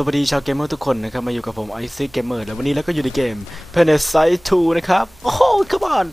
สวัสดีชาวเกมเมอร์ทุกคนนะครับ มาอยู่กับผมไอซิเกมเมอร์แล้ววันนี้เราก็อยู่ในเกม p e n e s i t e 2นะครับ โอ้โหขบอน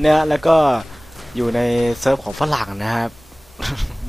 เนะฮะแล้วก็อยู่ในเซิร์ฟของฝรั่งนะครับ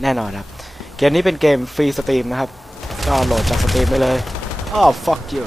แน่นอนครับ เกมนี้เป็นเกมฟรีสตรีมนะครับ ก็โหลดจากสตรีมไปเลยอ้าว fuck you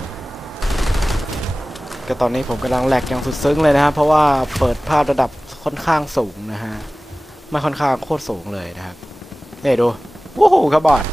ก็ตอนนี้ผมกำลังแหลกอย่างสุดซึ้งเลยนะครับ เพราะว่าเปิดภาพระดับค่อนข้างสูงนะฮะไม่ค่อนข้างโคตรสูงเลยนะครับนี่ดูโอ้โหขบอน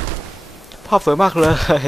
ภาพสวยมากเลย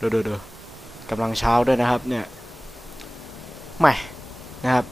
ดูดูดูกำลังเช้าด้วยนะครับเนี่ยไม่นะครับ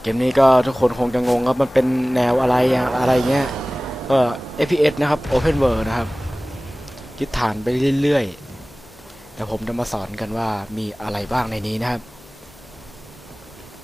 เกมนี้ก็ทุกคนคงจะงงครับ มันเป็นแนวอะไรอะอะไรเงี้ยก็ FPS นะครับ Open World นะครับยึดฐานไปเรื่อยๆแต่ผมจะมาสอนกันว่ามีอะไรบ้างในนี้นะครับ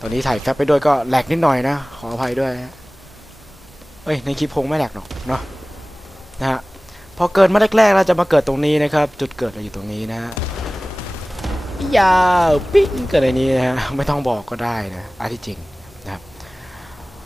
ตอนนี้ถ่ายแฟบไปด้วยก็แหลกนิดหน่อยนะ ขออภัยด้วย เอ้ย ในคลิปคงไม่แหลกหรอกเนาะนะฮะ อเกิดมาแรกๆเราจะมาเกิดตรงนี้นะครับ จุดเกิดเราอยู่ตรงนี้นะฮะยาวปิ้งเกิดในนี้นะฮะไม่ต้องบอกก็ได้นะอันที่จริงนะครับ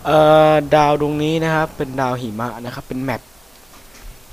เอ่อดาวดวงนี้นะครับเป็นดาวหิมะนะครับ เป็นแมป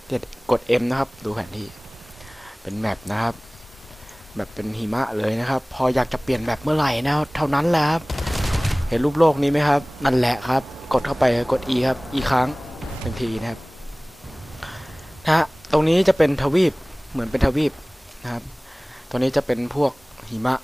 เดี๋ยวกด M นะครับ ดูแผนที่ เป็นแมปนะครับแบบเป็นหิมะเลยนะครับ พออยากจะเปลี่ยนแมปเมื่อไหร่นะเท่านั้นแหละครับเห็นรูปโลกนี้ไหมครับ นั่นแหละครับ กดเข้าไปกด E ครับ E ครั้งหนึ่งทีนะครับ นะฮะตรงนี้จะเป็นทวีปเหมือนเป็นทวีปนะครับตรงนี้จะเป็นพวกหิมะ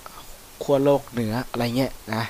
ขั้วโลกเหนืออะไรเงี้ยนะ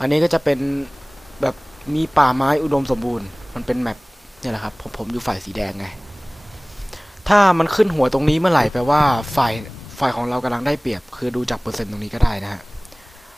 อันนี้ก็จะเป็นแบบมีป่าไม้อุดมสมบูรณ์ มันเป็นแมปเนี่ยแหละครับผมผมอยู่ฝ่ายสีแดงไง ถ้ามันขึ้นหัวตรงนี้เมื่อไหร่แปลว่าฝ่ายฝ่ายของเรากำลังได้เปรียบ คือดูจากเปอร์เซ็นต์ตรงนี้ก็ได้นะฮะ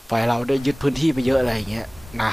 ฝ่ายเราได้ยึดพื้นที่ไปเยอะอะไรอย่างเงี้ยนะ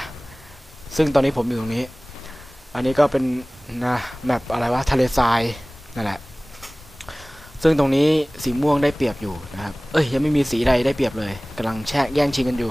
ซึ่งตอนนี้ผมอยู่ตรงนี้ อันนี้ก็เป็นนะแมปอะไรวะทะเลทรายนั่นแหละ ซึ่งตรงนี้สีม่วงได้เปรียบอยู่นะครับ เอ้ยยังไม่มีสีใดได้เปรียบเลยกำลังแช่แย่งชิงกันอยู่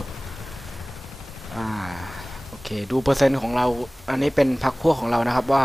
อ่าโอเค ดูเปอร์เซ็นต์ของเรา อันนี้เป็นพักพวกของเรานะครับว่า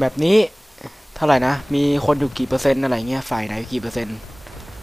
แบบนี้เท่าไหร่นะ มีคนอยู่กี่เปอร์เซ็นต์อะไรเงี้ยฝ่ายไหนกี่เปอร์เซ็นต์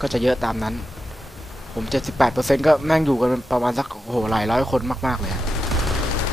ก็จะเยอะตามนั้น ผม78เปอร์เซ็นต์ก็แม่งอยู่กันประมาณสักโอ้โหหลายร้อยคนมาก ๆ เลย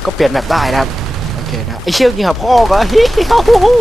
ก็เปลี่ยนแบบได้นะครับ เคนะไอเชี่ยวยิงหาพ่อก็ฮิฮิฮูฮู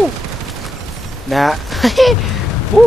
นะฮะฮู้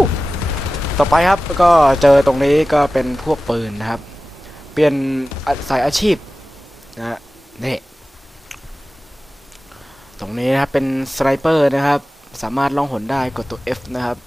ต่อไปครับก็เจอตรงนี้ก็เป็นพวกปืนนะครับ เปลี่ยนสายอาชีพนะฮะนี่ตรงนี้นะครับเป็นสไนเปอร์นะครับ สามารถล่องหนได้กดตัว F นะครับ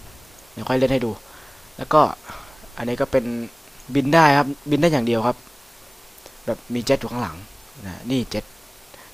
เดี๋ยวค่อยเล่นให้ดู แล้วก็อันนี้ก็เป็นบินได้ครับบินได้อย่างเดียวครับ แบบมีเจ็ตอยู่ข้างหลังนะนี่เจ็ต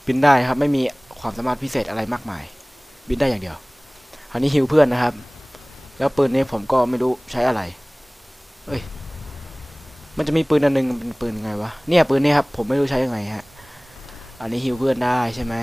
บินได้ครับไม่มี ความสามารถพิเศษอะไรมากมาย บินได้อย่างเดียวอันนี้ฮิวเพื่อนนะครับ แล้วปืนนี้ผมก็ไม่รู้ใช้อะไร เอ้ย มันจะมีปืนอันหนึงเป็นปืนไงวะ เนี่ยปืนนี้ครับผมไม่รู้ใช้ยังไงฮะ อันนี้ฮิวเพื่อนได้ใช่ไหม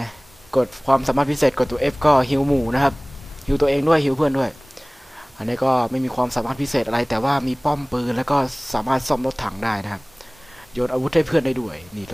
กดความสามารถพิเศษกดตัว F ก็ฮิวหมู่นะครับฮิวตัวเองด้วยฮิวเพื่อนด้วย อันนี้ก็ไม่มีความสามารถพิเศษอะไร แต่ว่ามีป้อมปืนแล้วก็สามารถซ่อมรถถังได้นะครับโยนอาวุธให้เพื่อนได้ด้วยนี่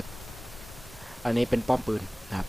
อันนี้เป็นป้อมปืนนะครับ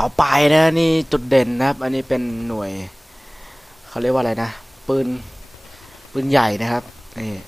ต่อไปนะนี่จุดเด่นนะครับ อันนี้เป็นหน่วยเขาเรียกว่าอะไรนะปืนปืนใหญ่นะครับนี่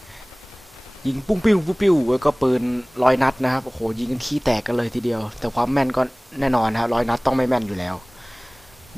ยิงปุ้งปิ้วปุ้งปิ้วแล้วก็ปืนร้อยนัดนะครับโอ้โหยิงกันขี้แตกกันเลยทีเดียว แต่ความแม่นก็แน่นอนนะครับร้อยนัดต้องไม่แม่นอยู่แล้ว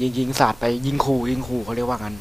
ยิงยิงสาดไปยิงขู่ยิงขู่เขาเรียกว่างั้น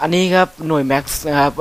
อันนี้ครับหน่วยแม็กซ์นะครับ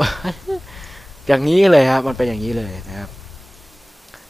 อย่างนี้เลยครับ มันเป็นอย่างนี้เลยนะครับ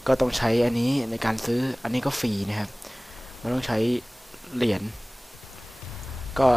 ก็ต้องใช้อันนี้ในการซื้ออันนี้ก็ฟรีนะครับมันต้องใช้ เหรียญก็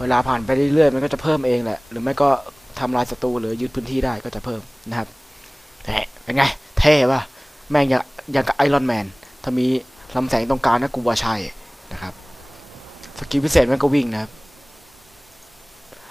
เวลาผ่านไปเรื่อยๆมันก็จะเพิ่มเองแหละ หรือไม่ก็ทำลายศัตรูหรือยึดพื้นที่ได้ก็จะเพิ่มนะครับแหมเป็นไง เท่ป่ะ แม่งอย่างอย่างกับไอรอนแมน ถ้ามีลำแสงตรงกลางนะกูว่าใช่นะครับ สกิลพิเศษมันก็วิ่งนะครับ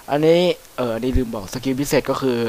อันนี้เออนี่ลืมบอกสกิลพิเศษก็คือ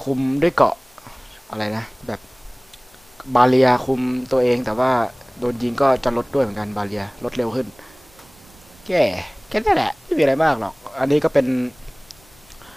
คุมด้วยเกาะอะไรนะ แบบบาเรียคุมตัวเองแต่ว่า โดนยิงก็จะลดด้วยเหมือนกันบาเรียลดเร็วขึ้น แก่แค่นั้นแหละ ไม่มีอะไรมากหรอก อันนี้ก็เป็น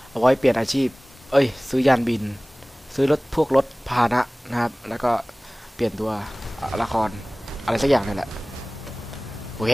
เอาไว้เปลี่ยนอาชีพ เอ้ย ซื้อยานบิน ซื้อรถพวกรถพาหนะนะครับ แล้วก็เปลี่ยนตัวละครอะไรสักอย่างนี่แหละโอเค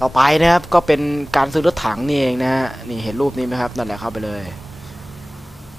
ต่อไปนะครับก็เป็นการซื้อรถถังนี่เองนะฮะนี่เห็นรูปนี้ไหมครับนั่นแหละเข้าไปเลย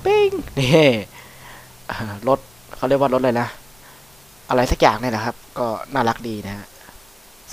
ปิ้งนี่รถเขาเรียกว่ารถอะไรนะ อะไรสักอย่างเนี่ยนะครับ ก็น่ารักดีนะฮะ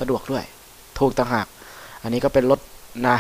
สะดวกด้วย ถูกต่างหาก อันนี้ก็เป็นรถนะ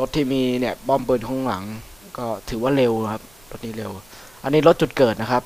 รถที่มีเนี่ยบอมปืนข้างหลัง ก็ถือว่าเร็วครับรถนี้เร็ว อันนี้รถจุดเกิดนะครับ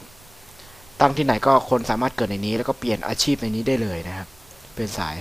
ตั้งที่ไหนก็คนสามารถเกิดในนี้ แล้วก็เปลี่ยนอาชีพในนี้ได้เลยนะครับ เป็นสาย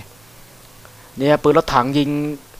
เนี่ยปืนรถถังยิง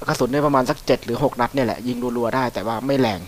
กระสุนได้ประมาณสักเจ็ดหรือหกนัดเนี่ยแหละยิงรัวๆได้แต่ว่าไม่แรง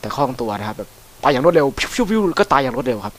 แต่คล่องตัวนะครับแบบตายอย่างรวดเร็วพิ้วๆก็ตายอย่างรวดเร็วครับ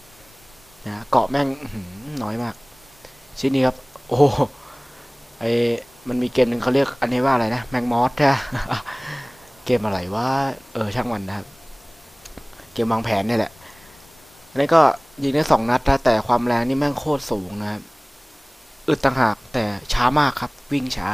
นะเกาะแม่งน้อยมาก ชิ้นนี้ครับ โอ้ไอมันมีเกมหนึ่งเขาเรียกอันนี้ว่าอะไรนะแมงมอสใช่เกมอะไรว่าเออช่างมันนะครับ เกมวางแผนเนี่ยแหละอันนี้ก็ยิงได้สองนัดนะแต่ความแรงนี่แม่งโคตรสูงนะครับอึดต่างหากแต่ช้ามากครับ วิ่งช้า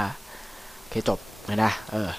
โอเคจบเลยนะเออ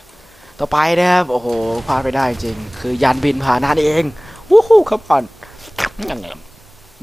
ต่อไปนะครับโอ้โหพลาดไปได้จริง คือยานบินพาหนะนี่เองวู้ฮู้ครับก่อน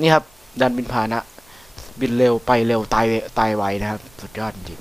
นี่ครับ ยานบินพานะ บินเร็วไปเร็วตายตายไวนะครับ สุดยอดจริง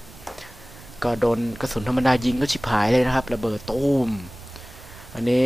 ก็โดนกระสุนธรรมดายิงก็ชิบหายเลยนะครับ ระเบิดตูมอันนี้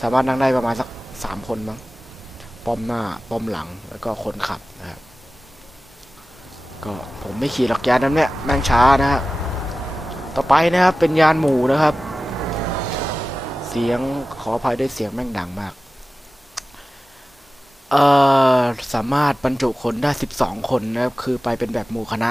สามารถนั่งได้ประมาณสักสามคนมั้งป้อมหน้าป้อมหลังแล้วก็คนขับนะครับก็ผมไม่ขี่หลักยานนั้นเนี่ยแม่งช้านะฮะต่อไปนะครับเป็นยานหมูนะครับ เสียงขออภัยด้วยเสียงแม่งดังมาก เอ่อสามารถบรรจุคนได้สิบสองคนนะครับ คือไปเป็นแบบหมู่คณะ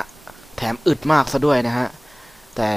แถมอึดมากซะด้วยนะฮะ แต่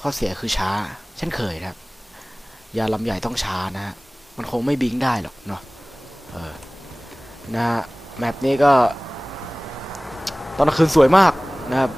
ข้อเสียคือช้า เช่นเคยนะครับ ยาลำใหญ่ต้องช้านะฮะ มันคงไม่บิงได้หรอกเนาะ เออ นะฮะ แมปนี้ก็ ตอนกลางคืนสวยมากนะครับ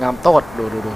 งามโตดดูดูดู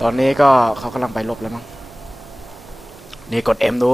ตอนนี้ก็เขากำลังไปลบแล้วมั้ง นี่กด M ดู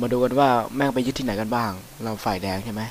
มาดูกันว่าแม่งไปยึดที่ไหนกันบ้าง เราฝ่ายแดงใช่ไหม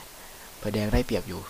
ฝ่ายแดงได้เปรียบอยู่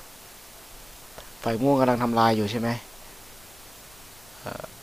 ฝ่ายม่วงกำลังทำลายอยู่ใช่ไหม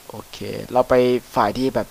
โอเค เราไปฝ่ายที่แบบ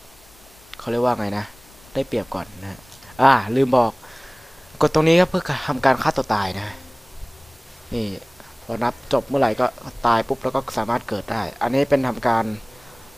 เขาเรียกว่าไงนะ ได้เปรียบก่อนนะอ่า ลืมบอก กดตรงนี้ครับเพื่อทำการฆ่าตัวตายนะ นี่ พอนับจบเมื่อไหร่ก็ตายปุ๊บแล้วก็สามารถเกิดได้ อันนี้เป็นทำการ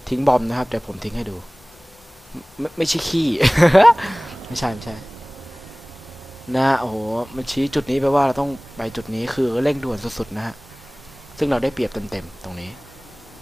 ทิ้งบอมนะครับเดี๋ยวผมทิ้งให้ดู ไม่ไม่ใช่ขี้ ไม่ใช่ไม่ใช่ นะโอ้โหมันชี้จุดนี้แปลว่าเราต้องไปจุดนี้คือเร่งด่วนสุดๆนะฮะซึ่งเราได้เปรียบเต็มๆตรงนี้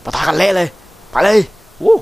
ปะทะกันเละเลยไปเลยวู้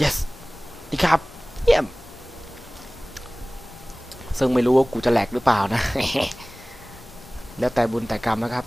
yes นี่ครับ เยี่ยม ซึ่งไม่รู้ว่ากูจะแหลกหรือเปล่านะ แล้วแต่บุญแต่กรรมนะครับ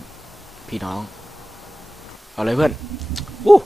พี่น้อง เอาเลยเพื่อนวู้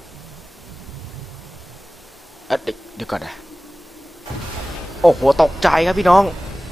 เอ๊ะเดี๋ยวเดี๋ยวก่อนนะโอ้โห ตกใจครับพี่น้อง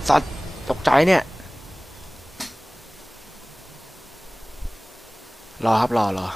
สัตว์ตกใจเนี่ย รอครับรอรอ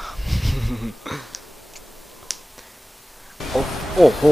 โอ้โห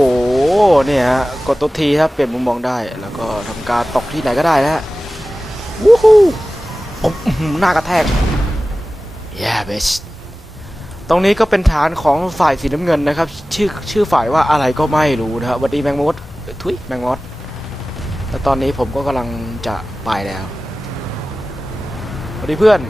เนี่ยฮะ กดตัวทีครับ เปลี่ยนมุมมองได้ แล้วก็ทำการตกที่ไหนก็ได้นะฮะ วู้ฮู้โอ้อื้อหือหน้ากระแทก yeah bitch ตรงนี้ก็เป็นฐานของฝ่ายสีน้ำเงินนะครับ ชื่อชื่อฝ่ายว่าอะไรก็ไม่รู้นะครับวัดดีแมงมด ทุยแมงมด แล้วตอนนี้ผมก็กำลังจะไปแล้วสวัสดีเพื่อน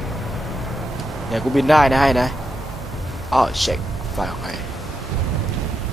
เนี่ยกูบินได้นะให้นะอ๋อเช็คไฟล์ของใคร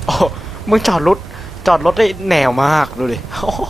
โอ้มึงจอดรถจอดรถได้แนวมากดูดิโอ้โห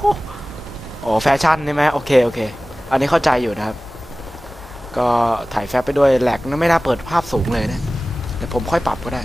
อ๋อแฟชั่นใช่ไหมโอเคโอเค อันนี้เข้าใจอยู่นะครับ ก็ถ่ายแฟบไปด้วยแหลกนะไม่น่าเปิดภาพสูงเลยนะแต่ผมค่อยปรับก็ได้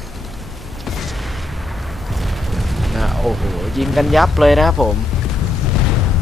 นะโอ้โหยิงกันยับเลยนะครับผม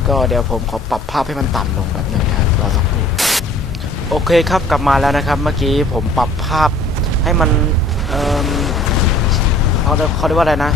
ก็เดี๋ยวผมขอปรับภาพให้มันต่ำลงแบบนึงนะครับรอสัก โอเคครับกลับมาแล้วนะครับ เมื่อกี้ผมปรับภาพให้มันเออเขาเรียกเขาเรียกว่าอะไรนะ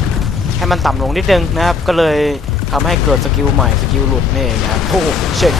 ให้มันต่ำลงนิดนึงนะครับ ก็เลยทำให้เกิดสกิลใหม่สกิลหลุดนี่เองนะครับโอ้โหเช็ค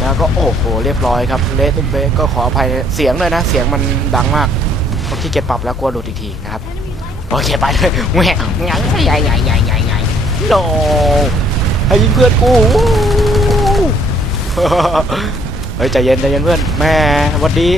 แล้วก็โอ้โหเรียบร้อยครับเลตุเบก็ขออภัยเสียงเลยนะ เสียงมันดังมากเพราะขี้เกียจปรับแล้วกลัวหลุดอีกทีนะครับโอเคไปเลยแหวกใหญ่ใหญ่ใหญ่ใหญ่ใหญ่ใหญ่โนให้ยิงเพื่อนกู เฮ้ยใจเย็นใจเย็นเพื่อนแม่วันดี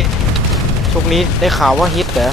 ช่วงนี้ได้ข่าวว่าฮิตเหรอ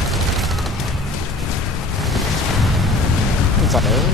สัตว์เอ้ย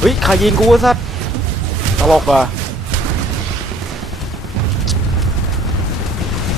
เฮ้ยใครยิงกูวะสัตว์ตลกอะ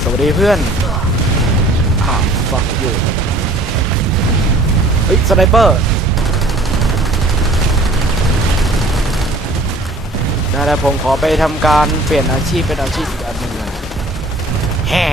สวัสดีเพื่อนอ้าวฟักอยู่เฮ้ยสไนเปอร์ นะแล้วผมขอไปทำการเปลี่ยนอาชีพเป็นอาชีพอีกอันหนึ่งนะแฮ่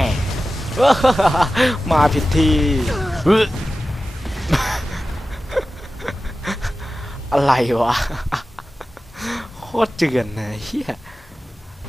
มาผิดที่อะไรวะโคตรเจือนนะเฮีย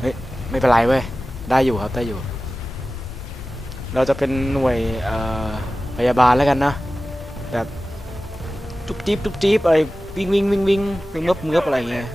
เฮ้ยไม่เป็นไรเว้ยได้อยู่ครับได้อยู่ เราจะเป็นหน่วยเอ่อพยาบาลแล้วกันนะแบบจุ๊บจิ๊บจุ๊บจิ๊บอะไรวิ่งวิ่งวิ่งวิ่งเงือบเงือบอะไรเงี้ย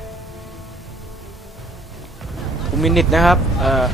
กูมินิทนะครับ เอ่อ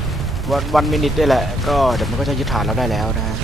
วันวันมินิทได้แหละ ก็เดี๋ยวมันก็จะยึดฐานเราได้แล้วนะฮะ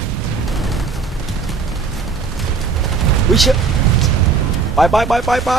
วิเชยไปไปไปไปไป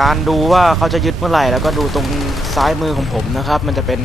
การดูว่าเขาจะยึดเมื่อไหร่ แล้วก็ดูตรงซ้ายมือของผมนะครับ มันจะเป็น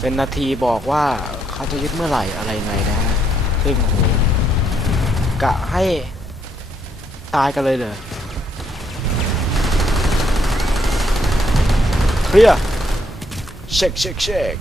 เป็นนาทีบอกว่าเขาจะยึดเมื่อไหร่อะไรไงนะฮะซึ่งโหกะให้ตายกันเลยเลยเคลียร์ เช็คเช็คเช็ค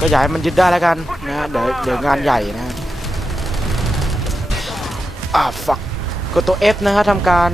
ก็อยากให้มันยึดได้แล้วกันนะเดี๋ยวเดี๋ยวงานใหญ่นะอ่าฝักกดตัว F นะฮะทำการ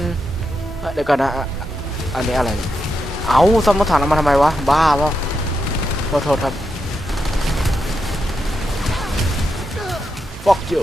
เดี๋ยวก่อนนะอันนี้อะไรเอาสมมติฐานเอามาทำไมวะ บ้าเปล่าขอโทษครับ fuck you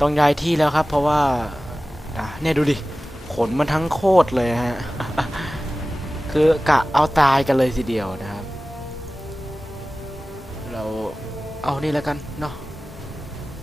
ต้องย้ายที่แล้วครับ เพราะว่าอะเนี่ยดูดิ ขนมันทั้งโคตรเลยฮะ คือกะเอาตายกันเลยทีเดียวนะครับ เราเอานี่แล้วกันเนาะ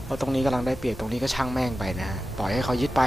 เพราะตรงนี้กำลังได้เปรียบตรงนี้ก็ช่างแม่งไปนะฮะปล่อยให้เขายึดไป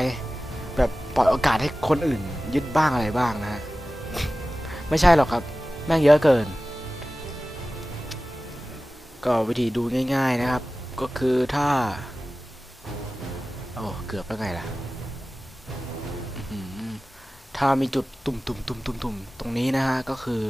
แบบปล่อยโอกาสให้คนอื่น ยึดบ้างอะไรบ้างนะฮะไม่ใช่หรอกครับ แม่งเยอะเกิน ก็วิธีดูง่าย ๆนะครับ ก็คือถ้า โอ้เกือบแล้วไงล่ะ ถ้ามีจุดตุ่มตุ่มตุ่มตุ่มตุ่มตรงนี้นะฮะก็คือ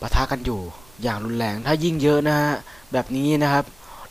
ปะทะกันอยู่อย่างรุนแรง ถ้ายิ่งเยอะนะฮะแบบนี้นะครับ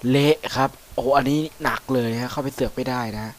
เละครับ โอ้อันนี้หนักเลยฮะเข้าไปเสือกไม่ได้นะ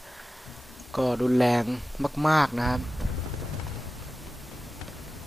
ก็รุนแรงมาก ๆนะครับ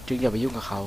จึงอย่าไปยุ่งกับเขา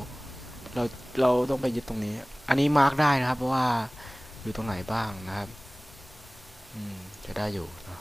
เราเราต้องไปยึดตรงนี้ อันนี้มาร์กได้นะครับ เพราะว่าอยู่ตรงไหนบ้างนะครับ อืม จะได้อยู่นะ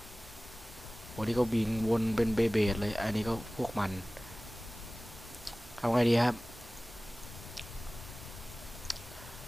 วันนี้ก็บินวนเป็นเบเบดเลย อันนี้ก็พวกมัน เอาไงดีครับ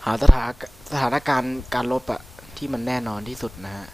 หาสถานสถานการณ์การลบอะที่มันแน่นอนที่สุดนะฮะ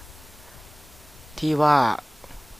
ที่ว่า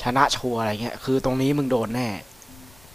ชนะชัวร์อะไรเงี้ย คือตรงนี้มึงโดนแน่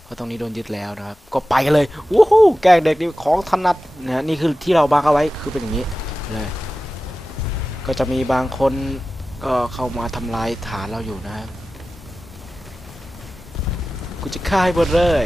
เพราะตรงนี้โดนยึดแล้วนะครับ ก็ไปกันเลยวู้ฮู้แกงเด็กนี่ของถนัดนะนี่คือที่เราบังเอาไว้คือเป็นอย่างนี้เลยก็จะมีบางคนก็เข้ามาทำลายฐานเราอยู่นะครับ กูจะฆ่าให้หมดเลย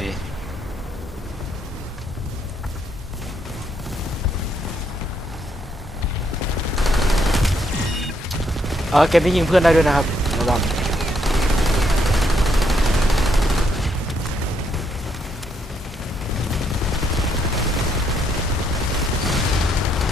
ออเกมนี้ยิงเพื่อนได้ด้วยนะครับระวัง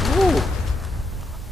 อู้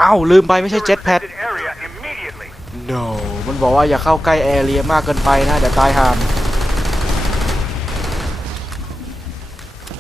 อ้าวลืมไปไม่ใช่เจ็ตแพด Restricted area immediately. no มันบอกว่าอย่าเข้าใกล้แอเรียมากเกินไปนะเดี๋ยวตายห่าม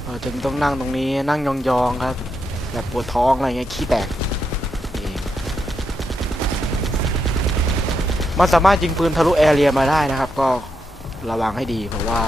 เออจึงต้องนั่งตรงนี้นั่งยองๆครับ แบบปวดท้องอะไรเงี้ยขี้แตก มันสามารถยิงปืนทะลุแอเรียมาได้นะครับ ก็ระวังให้ดีเพราะว่า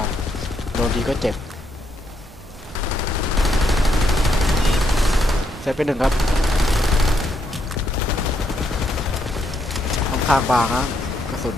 โดนทีก็เจ็บเซตไปหนึ่งครับค่อนข้างบางนะกระสุน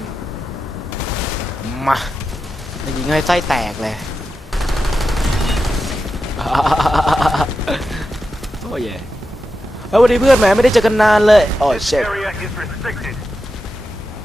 มาจะยิงให้ไส้แตกเลยโอ้ยแล้ววันนี้เพื่อนแหมไม่ได้เจอกันนานเลยโอ้ยเช็ค area is restricted.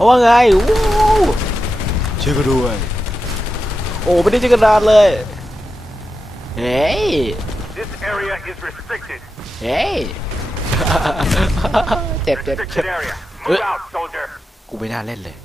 เพราะว่าไงวู้ช่วยกันด้วยโอ้ไม่ได้เจอกันนานเลยเฮ้ย This area is restricted. เฮ้ย เจ็บเจ็บเจ็บ Restricted area. Uh. Move out, soldier. กูไม่น่าเล่นเลย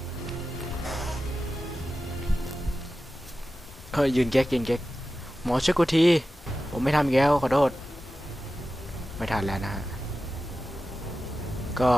เฮ้ยยืนแก๊กยืนแก๊กหมอช่วยกูที ผมไม่ทำอีกแล้วขอโทษ ไม่ทันแล้วนะฮะ ก็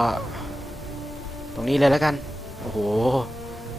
ตรงนี้เลยแล้วกัน โอ้โห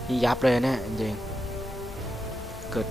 นี่ยับเลยเนี่ยจริงๆเกิด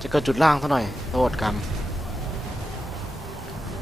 จะเกิดจุดล่างซะหน่อยโทษกรรม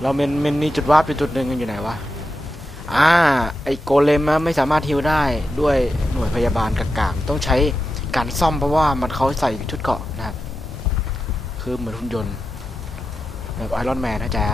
เราเมนเมนมีจุดวาร์ปอยู่จุดหนึ่งอยู่ไหนวะอ่าไอโกเลมอะไม่สามารถฮิวได้ด้วยหน่วยพยาบาลกากๆต้องใช้การซ่อมเพราะว่ามันเขาใส่ชุดเกาะนะครับ คือเหมือนหุ่นยนต์แบบไอรอนแมนนะจ๊ะ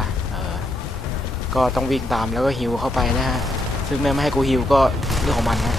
ก็ต้องวิ่งตามแล้วก็ฮิวเข้าไปนะฮะ ซึ่งแม่ไม่ให้กูฮิวก็เรื่องของมันนะ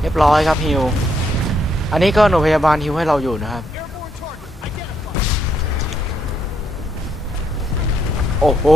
เรียบร้อยครับฮิวอันนี้ก็หน่วยพยาบาลฮิวให้เราอยู่นะครับโอ้โห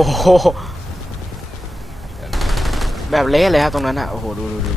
แบบเละเลยครับตรงนั้นอะโอ้โหดูดูดู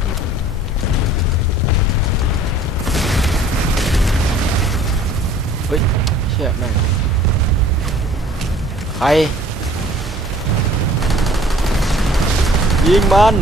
เฮ้ยเชี่ยแม่ ใคร ยิงมัน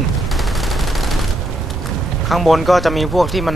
ข้างบนก็จะมีพวกที่มัน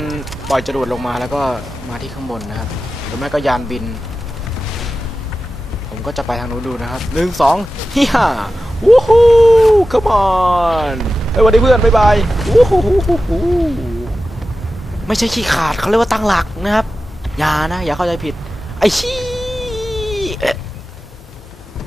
ปล่อยจรวดลงมาแล้วก็มาที่ข้างบนนะครับ หรือไม่ก็ยานบิน ผมก็จะไปทางนู้นดูนะครับหนึ่งสองฮิฮ่าวู้ฮู้ come on เฮ้ยวันนี้เพื่อนบ๊ายบายวู้ฮู้ฮู้ฮู้ไม่ใช่ขี้ขาดเขาเรียกว่าตั้งหลักนะครับ อย่านะ อย่าเข้าใจผิด ไอ้ชี้เอ๊ะ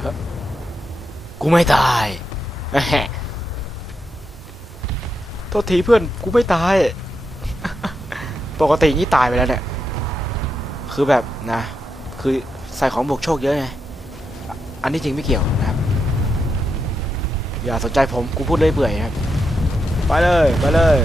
เฮ้ย กูไม่ตายแหะโทษทีเพื่อนกูไม่ตาย ปกตินี่ตายไปแล้วเนี่ย คือแบบนะ คือใส่ของบวกโชคเยอะไง อันนี้จริงไม่เกี่ยวนะครับ อย่าสนใจผมกูพูดเรื่อยเปื่อยครับ ไปเลยไปเลย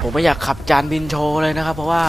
ผมไม่อยากขับจานบินโชว์เลยนะครับ เพราะว่า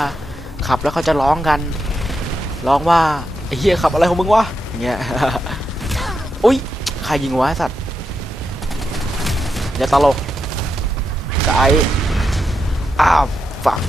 ขับแล้วเขาจะร้องกัน ร้องว่าไอ้เหี้ยขับอะไรของมึงวะอย่างเงี้ย อุ้ยใครยิงวะไอ้สัตว์อย่าตลกไกอ้าวฝัก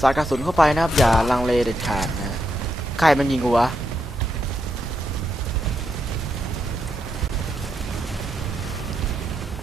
สากระสุนเข้าไปนะครับ อย่าลังเลเด็ดขาดนะใครมันยิงกูวะ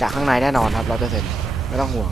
จากข้างในแน่นอนครับร้อยเปอร์เซ็นต์ไม่ต้องห่วง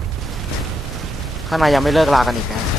ข้างในยังไม่เลิกลากันอีกนะ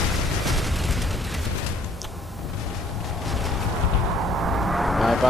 ไป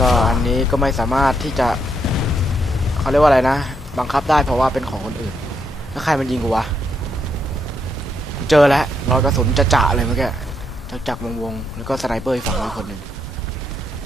ก็อันนี้ก็ไม่สามารถที่จะเขาเรียกว่าอะไรนะ บังคับได้เพราะว่าเป็นของคนอื่นแล้วใครมันยิงกูวะเจอแล้วรอยกระสุนจะจะเลยเมื่อกี้จักจักวงวงๆแล้วก็สไนเปอร์อีกฝั่งอีกคนหนึ่ง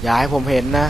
อย่าให้ผมเห็นนะ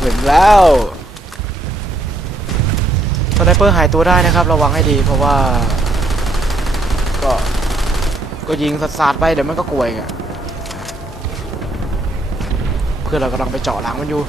เห็นแล้วสไนเปอร์หายตัวได้นะครับ ระวังให้ดีเพราะว่า ก็ก็ยิงสัดๆไปเดี๋ยวมันก็กลวยอะ เพื่อนเรากำลังไปเจาะหลังมันอยู่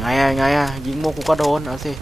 ไงอะไงอะยิงโมกูก็โดนเอาสิ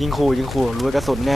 ยิงขู่ยิงขู่รวยกระสุนไง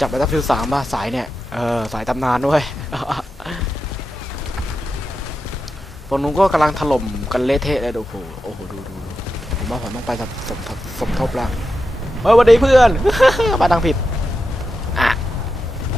จับไปตับฟิวสามป่ะสายเนี่ยเออสายตำนานด้วยตรงนู้นก็กำลังถล่มกันเละเทะเลยดูโอ้โหโอ้โหดูดูดูผมว่าผมต้องไปสมสมทบสมทบแล้วเฮ้ยสวันดีเพื่อนมาทางผิด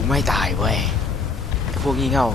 ไม่ตายเว้ยไอ้พวกงี่เง่า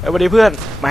ไอ้วันดีเพื่อนแหม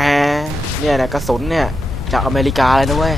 เนี่ยนะกระสุนเนี่ยจากอเมริกาเลยนะเว้ย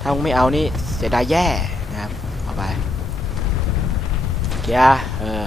ถ้ามึงไม่เอานี่เสียดายแย่นะครับเอาไปเกียร์เออ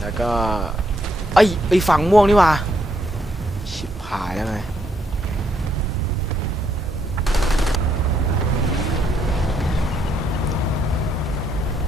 แล้วก็ไอ้ไอ้ฝั่งม่วงนี่ว่าชิบหายแล้วไง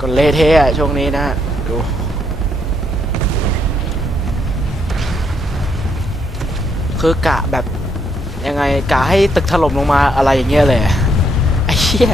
ก็เละเทะช่วงนี้นะฮะดูคือกะแบบยังไงกะให้ตึกถล่มลงมาอะไรอย่างเงี้ยเลยไอ้เหี้ย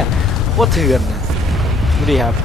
โคตรเถื่อนนะดูดิครับ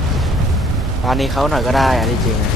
ปานนี้เขาหน่อยก็ได้อะที่จริงอะ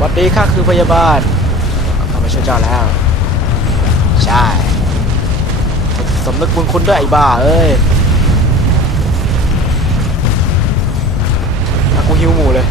วัดดีค่ะคือพยาบาลเข้ามาช่วยเจ้าแล้ว ใช่ สมนึกบุญคุณด้วยไอ้บ้าเอ้ยอะกูหิวหมูเลย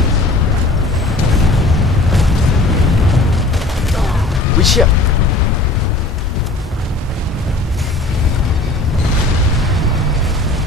วิเชีย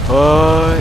เฮ้ย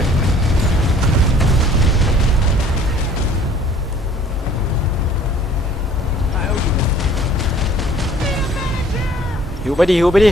หิวไปดิหิวไปดิ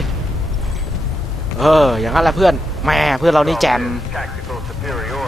เออ อย่างนั้นแหละเพื่อนแหม่เพื่อนเรานี่แจม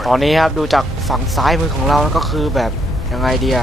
ตอนนี้ครับดูจากฝั่งซ้ายมือของเราก็คือแบบยังไงเดีย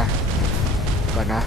ก่อนนะ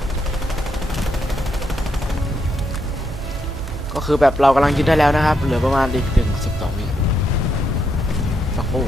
ก็คือแบบเรากำลังยึดได้แล้วนะครับ เหลือประมาณอีกหนึ่งสิบสองวิสักครู่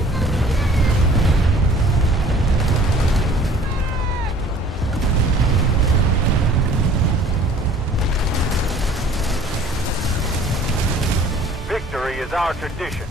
is our tradition.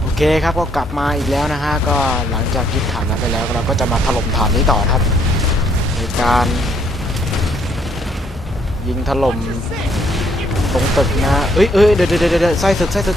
โอเคครับก็กลับมาอีกแล้วนะฮะก็หลังจากยึดฐานนั้นไปแล้วเราก็จะมาถล่มฐานนี้ต่อครับในการยิงถล่มตรงตึกนะเอ้ยเอ้ยเดี๋ยวเดี๋ยวเดี๋ยวเดี๋ยวไส้ศึกไส้ศึก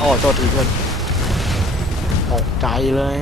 อ๋อโทษทีเพื่อนตกใจเลย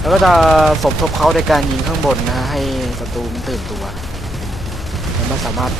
แล้วก็จะสมทบเขาในการยิงข้างบนนะฮะให้ศัตรูมันตื่นตัวมันไม่สามารถ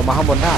ออกมาข้างบนได้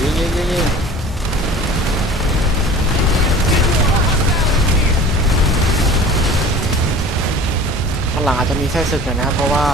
ยิงยิงยิงยิงข้างหลังอาจจะมีไส้ศึกหน่อยนะครับเพราะว่า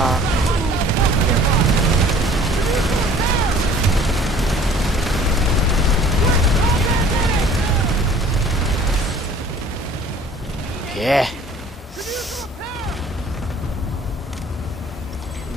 โอเค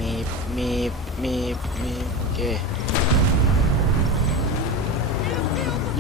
มี มีมีมีโอเค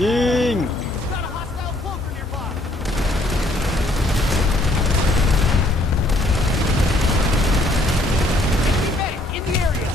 ยิง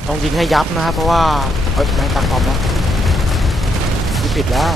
ต้องยิงให้ยับนะครับเพราะว่าเอ้ยไม่งตั้งพร้อมแล้วยิงผิดแล้ว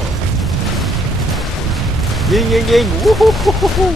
ยิงยิงยิงวู้ฮู้ฮู้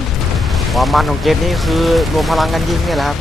ความมันของเกมนี้คือรวมพลังกันยิงเนี่ยแหละครับ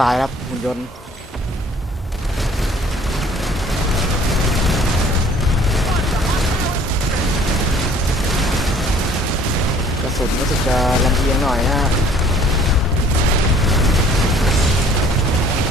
ตายครับหุ่นยนต์กระสุนรู้สึกจะลำเอียงหน่อยนะฮะ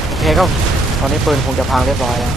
โอเคครับตอนนี้ปืนคงจะพังเรียบร้อยแล้ว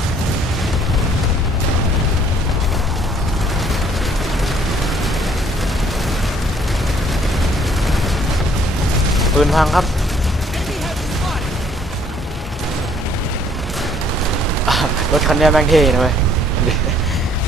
ปืนพังครับ รถคันนี้แม่งเท่นะเว้ย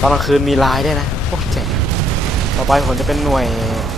ตอนกลางคืนมีลายด้วยนะโคตรเจ๋งต่อไปผมจะเป็นหน่วย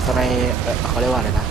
สไนเอ่อเขาเรียกว่าอะไรนะ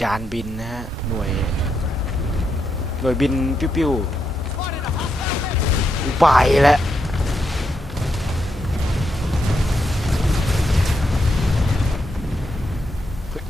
จานบินนะฮะหน่วยหน่วยบินปิ้วๆไปแล้ว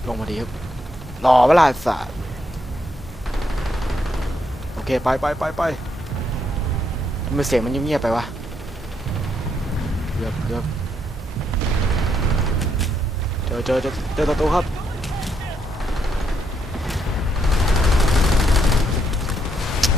ลงมาดีครับรอเวลาสัตว์โอเค ไปไปไปไป ทำไมเสียงมันเงียบๆไปวะเกือบเกือบเจอเจอเจอเจอศัตรูครับ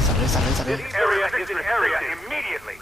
สัตว์เลยสัตว์เลยสัตว์เลย This area is an area immediately.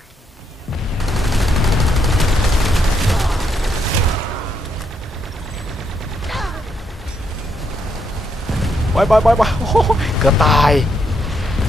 ไปไปไปไปโอ้โหเกือบตาย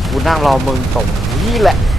กูนั่งรอมึงตรงนี้แหละต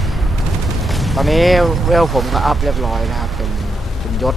อนนี้เวลผมก็อัพเรียบร้อยนะครับ เป็นเป็นยศ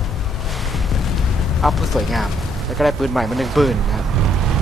อัพเพื่อสวยงาม แล้วก็ได้ปืนใหม่มาหนึ่งปืนนะครับ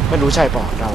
ไม่รู้ใช่ปล่าเรา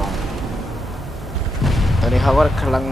ตอนนี้เขาก็กำลัง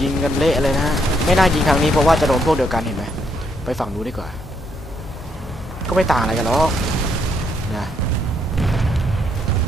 ยิงกันเละเลยนะฮะไม่น่ายิงครั้งนี้เพราะว่าจะโดนพวกเดียวกันเห็นไหม ไปฝั่งนู้นดีกว่า ก็ไม่ต่างอะไรกันหรอกนะ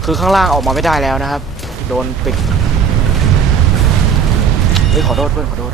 คือข้างล่างออกมาไม่ได้แล้วนะครับ โดนปิด เฮ้ยขอโทษเพื่อนขอโทษ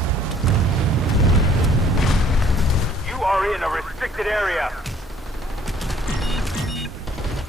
You are in a restricted area.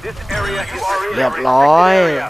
This area is a เรียบร้อย restricted area.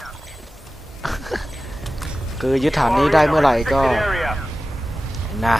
คือยึดฐานนี้ได้เมื่อไหร่ก็ Restricted area. นะ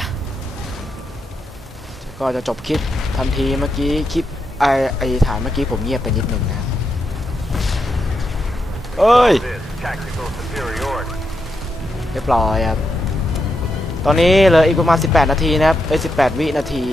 ก็จะจบคลิปทันทีเมื่อกี้คลิปไอไอฐานเมื่อกี้ผมเงียบไปนิดหนึ่งนะเอ้ย This tactical superiority. เรียบร้อยครับ ตอนนี้เหลืออีกประมาณ 18 นาทีนะครับเอ้ย18 วินาที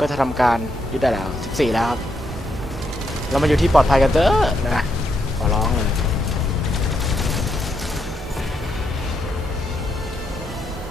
ก็จะทำการยึดได้แล้ว14แล้วครับเรามาอยู่ที่ปลอดภัยกันเถอะนะขอร้องเลย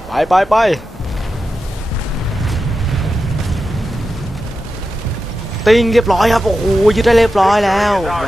ไปไปไปติงเรียบร้อยครับโอ้โหยึดได้เรียบร้อยแล้วแหม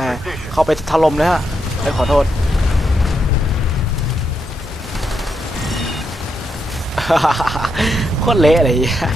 เข้าไปถล่มเลยฮะไอ้ขอโทษโคตรเละเงี้ย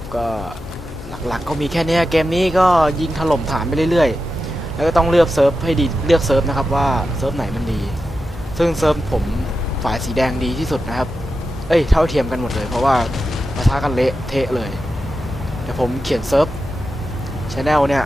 นะครับก็หลักๆก็มีแค่นี้เกมนี้ก็ยิงถล่มฐานไปเรื่อยๆ แล้วก็ต้องเลือกเซิร์ฟให้ดีเลือกเซิร์ฟนะครับว่าเซิร์ฟไหนมันดี ซึ่งเซิร์ฟผมฝ่ายสีแดงดีที่สุดนะครับ เอ้ยเท่าเทียมกันหมดเลย เพราะว่าปะทะกันเละเทะเลยเดี๋ยวผมเขียนเซิร์ฟชแนลเนี่ย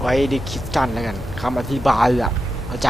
ไว้ดีคิดกันแล้วกันคำอธิบายอะเข้าใจ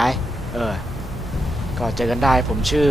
เออ ก็เจอกันได้ผมชื่อ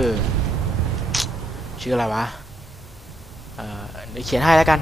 ชื่ออะไรวะ เดี๋ยวเขียนให้แล้วกัน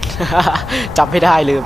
จำไม่ได้ลืม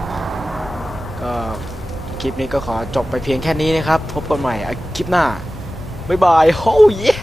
ก็คลิปนี้ก็ขอจบไปเพียงแค่นี้นะครับ พบกันใหม่คลิปหน้า บ๊ายบาย โอ้ยเย้